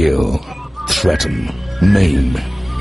kill, threaten, maim,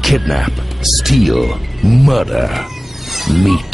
kidnap, steal, murder. Meet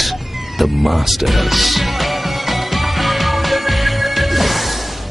the masters.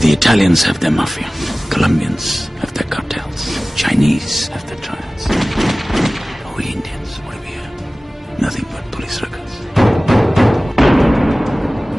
The Italians have their mafia. Colombians have their cartels. Chinese have their trials. We Indians, what do we have? Nothing but police records.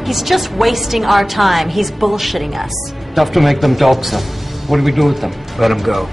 He's just wasting our time. He's bullshitting us. Tough to make them talk, sir. What do we do with them? Let them go.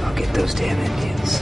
I'll get those damn Indians.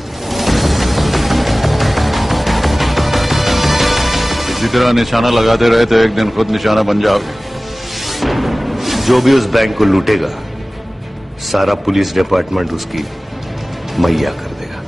इसी तरह निशाना लगाते रहे तो एक दिन खुद निशाना बन जाओगे जो भी उस बैंक को लूटेगा सारा पुलिस डिपार्टमेंट उसकी मैया कर देगा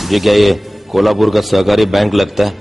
तुझे क्या ये कोल्हापुर का सहकारी बैंक लगता है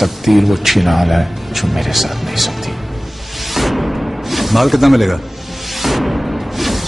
तकदीर वो छिना है जो मेरे साथ नहीं सकती माल कितना मिलेगा?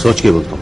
सोच के बोलता हूँ।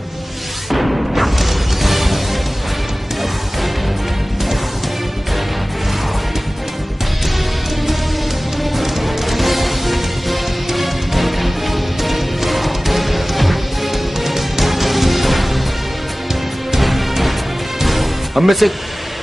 हम में से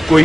कोई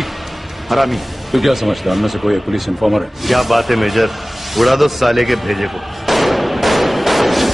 हरामी तू क्या समझता है? हम में से कोई पुलिस इन्फॉर्मर है? क्या बात है मेजर? उड़ा दो साले के भेजे को।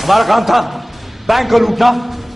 हमारा काम था। बैंक को लूटना।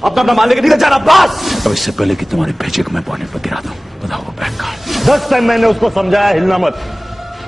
अपना अपना मान लेकर निकल जाना बस। अब इससे पहले कि तुम्हारे पेचे को मैं बॉनेट पर गिरा दूँ बताओ वो बैंक का दस टाइम मैंने उसको समझाया हिलना मत।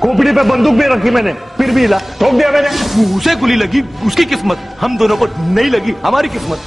खोपड़ी पे बंदूक भी रखी मैंने फिर भी हिला। ठोक दिया मैंने। उसे गुली लगी उसकी किस्मत। हम दोनों को नहीं लगी हमारी किस्मत।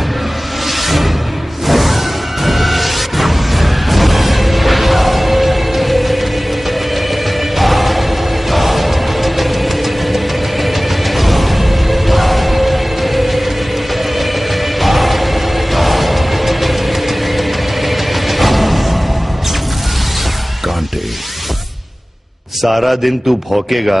सारा दिन तू भौकेगा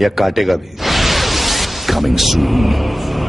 या काटेगा भी कमिंग soon.